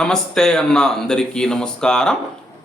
నమస్తే అన్న అందరికీ నమస్కారం.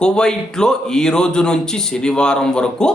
కువైట్లో ఈ రోజు నుంచి శనివారం వరకు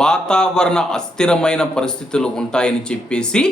వాతావరణ అస్థిరమైన పరిస్థితులు ఉంటాయని చెప్పేసి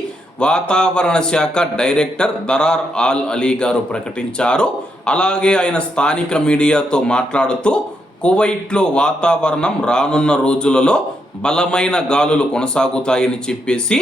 వాతావరణ శాఖ డైరెక్టర్ దరార్ ఆల్ అలీ గారు ప్రకటించారు. అలాగే ఆయన స్థానిక మీడియాతో మాట్లాడుతూ కువైట్లో వాతావరణం రానున్న రోజులలో బలమైన గాలులు కొనసాగుతాయని చెప్పేసి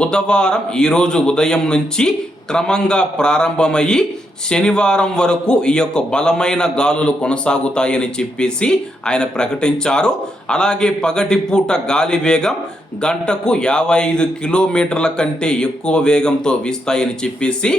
బుధవారం ఈరోజు ఉదయం నుంచి క్రమంగా ప్రారంభమయ్యి శనివారం వరకు ఈ యొక్క బలమైన గాలులు కొనసాగుతాయని చెప్పేసి ఆయన ప్రకటించారు. అలాగే పగటిపూట గాలి వేగం గంటకు యాభై ఐదు కిలోమీటర్ల కంటే ఎక్కువ వేగంతో వీస్తాయని చెప్పేసి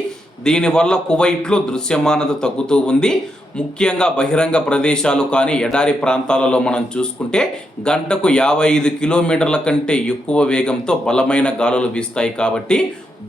దీనివల్ల కువైట్లో దృశ్యమానత తగ్గుతూ ఉంది. ముఖ్యంగా బహిరంగ ప్రదేశాలు కానీ ఎడారి ప్రాంతాలలో మనం చూసుకుంటే గంటకు యాభై ఐదు కిలోమీటర్ల కంటే ఎక్కువ వేగంతో బలమైన గాలులు వీస్తాయి కాబట్టి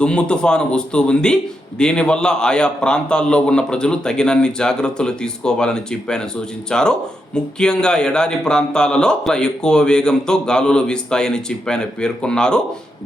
దుమ్ము తుఫాను వస్తూ ఉంది. దీనివల్ల ఆయా ప్రాంతాల్లో ఉన్న ప్రజలు తగినన్ని జాగ్రత్తలు తీసుకోవాలని చెప్పి ఆయన సూచించారు. ముఖ్యంగా ఎడారి ప్రాంతాలలో ఎక్కువ వేగంతో గాలులు వీస్తాయని చెప్పి ఆయన పేర్కొన్నారు.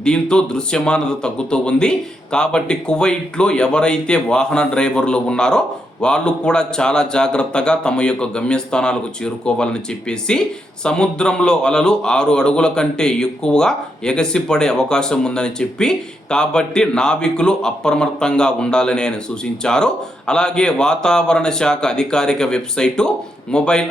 దీంతో దృశ్యమానత తగ్గుతూ ఉంది. కాబట్టి కువైట్లో ఎవరైతే వాహన డ్రైవర్లు ఉన్నారో వాళ్ళు కూడా చాలా జాగ్రత్తగా తమ యొక్క గమ్యస్థానాలకు చేరుకోవాలని చెప్పేసి సముద్రంలో అలలు ఆరు అడుగుల కంటే ఎక్కువగా ఎగసిపడే అవకాశం ఉందని చెప్పి కాబట్టి నావికులు అప్రమత్తంగా ఉండాలని ఆయన సూచించారు. అలాగే వాతావరణ శాఖ అధికారిక వెబ్సైటు మొబైల్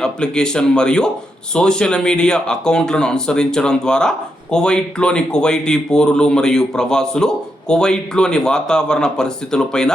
అప్లికేషన్ మరియు సోషల్ మీడియా అకౌంట్లను అనుసరించడం ద్వారా కువైట్లోని కువైటీ పోరులు మరియు ప్రవాసులు కువైట్లోని వాతావరణ పరిస్థితులపైన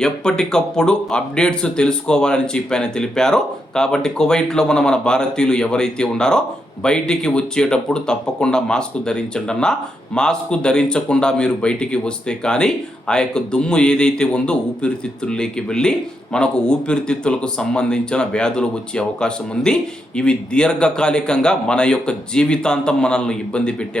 ఎప్పటికప్పుడు అప్డేట్స్ తెలుసుకోవాలని చెప్పి ఆయన తెలిపారు. కాబట్టి కువైట్లో మన మన భారతీయులు ఎవరైతే ఉన్నారో బయటికి వచ్చేటప్పుడు తప్పకుండా మాస్క్ ధరించండి అన్న మాస్క్ ధరించకుండా మీరు బయటికి వస్తే కానీ ఆ యొక్క దుమ్ము ఏదైతే ఉందో ఊపిరితిత్తుల్లోకి వెళ్ళి మనకు ఊపిరితిత్తులకు సంబంధించిన వ్యాధులు వచ్చే అవకాశం ఉంది. ఇవి దీర్ఘకాలికంగా మన యొక్క జీవితాంతం మనల్ని ఇబ్బంది పెట్టే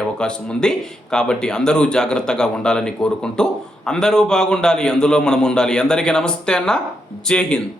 అవకాశం ఉంది. కాబట్టి అందరూ జాగ్రత్తగా ఉండాలని కోరుకుంటూ అందరూ బాగుండాలి అందులో మనం ఉండాలి. అందరికీ నమస్తే అన్న. జై హింద్.